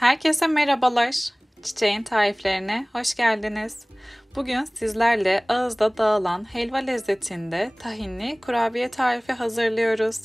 Herkese merhabalar. Çiçeğin tariflerine hoş geldiniz. Bugün sizlerle ağızda dağılan helva lezzetinde tahinli kurabiye tarifi hazırlıyoruz.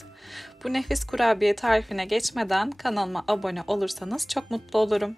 Bu nefis kurabiye tarifine geçmeden kanalıma abone olursanız çok mutlu olurum.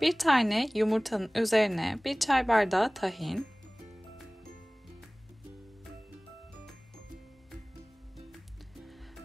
Bir tane yumurtanın üzerine bir çay bardağı tahin,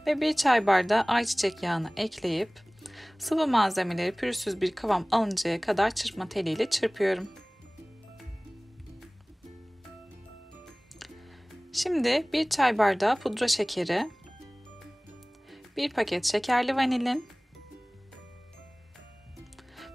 ve bir çay bardağı ayçiçek yağını ekleyip sıvı malzemeleri pürüzsüz bir kıvam alıncaya kadar çırpma teliyle çırpıyorum. Şimdi bir çay bardağı pudra şekeri, bir paket şekerli vanilin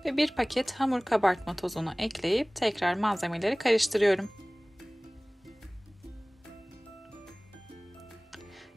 ve bir paket hamur kabartma tozunu ekleyip tekrar malzemeleri karıştırıyorum.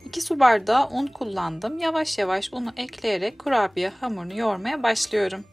2 su bardağı un kullandım. Yavaş yavaş unu ekleyerek kurabiye hamurunu yoğurmaya başlıyorum.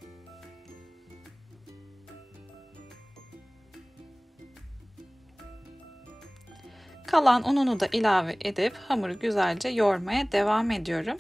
Kalan ununu da ilave edip hamuru güzelce yoğurmaya devam ediyorum.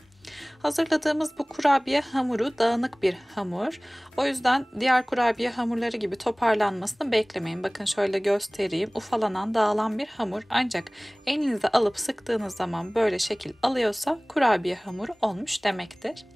Hazırladığımız bu kurabiye hamuru dağınık bir hamur. O yüzden diğer kurabiye hamurları gibi toparlanmasını beklemeyin. Bakın şöyle göstereyim. Ufalanan, dağılan bir hamur. Ancak elinize alıp sıktığınız zaman böyle şekil alıyorsa kurabiye hamuru olmuş demektir.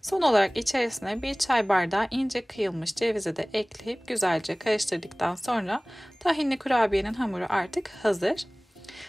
Son olarak içerisine bir çay bardağı ince kıyılmış cevizi de ekleyip güzelce karıştırdıktan sonra tahinli kurabiyenin hamuru artık hazır.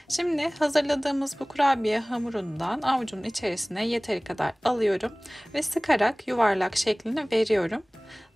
Şimdi hazırladığımız bu kurabiye hamurundan avucumun içerisine yeteri kadar alıyorum ve sıkarak yuvarlak şeklini veriyorum.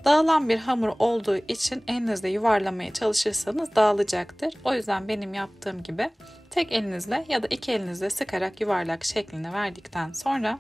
Dağılan bir hamur olduğu için elinizle yuvarlamaya çalışırsanız dağılacaktır. O yüzden benim yaptığım gibi tek elinizle ya da iki elinizle sıkarak yuvarlak şeklini verdikten sonra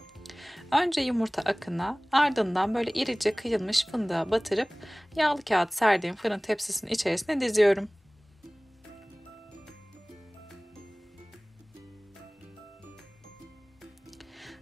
önce yumurta akına ardından böyle irice kıyılmış fındığa batırıp yağlı kağıt serdiğim fırın tepsisinin içerisine diziyorum.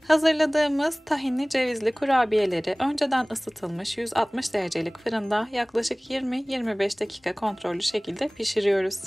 Hazırladığımız tahinli cevizli kurabiyeleri önceden ısıtılmış 160 derecelik fırında yaklaşık 20-25 dakika kontrollü şekilde pişiriyoruz.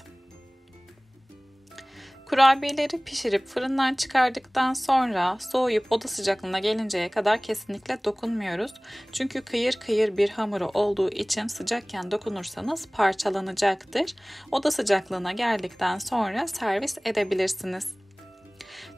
Kurabiyeleri pişirip fırından çıkardıktan sonra soğuyup oda sıcaklığına gelinceye kadar kesinlikle dokunmuyoruz. Çünkü kıyır kıyır bir hamuru olduğu için sıcakken dokunursanız parçalanacaktır. Oda sıcaklığına geldikten sonra servis edebilirsiniz.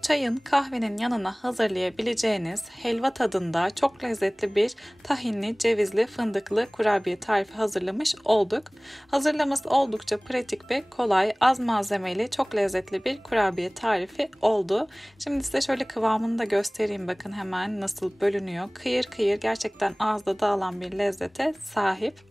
Çayın, kahvenin yanına hazırlayabileceğiniz helva tadında çok lezzetli bir tahinli, cevizli, fındıklı kurabiye tarifi hazırlamış olduk. Hazırlaması oldukça pratik ve kolay, az malzemeli, çok lezzetli bir kurabiye tarifi oldu. Şimdi size şöyle kıvamını da göstereyim bakın hemen nasıl bölünüyor. Kıyır kıyır gerçekten ağızda dağılan bir lezzete sahip.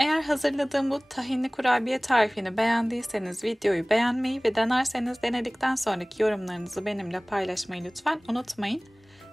Eğer hazırladığım bu tahinli kurabiye tarifini beğendiyseniz videoyu beğenmeyi ve denerseniz denedikten sonraki yorumlarınızı benimle paylaşmayı lütfen unutmayın.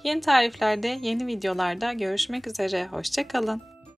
Yeni tariflerde, yeni videolarda görüşmek üzere. Hoşçakalın.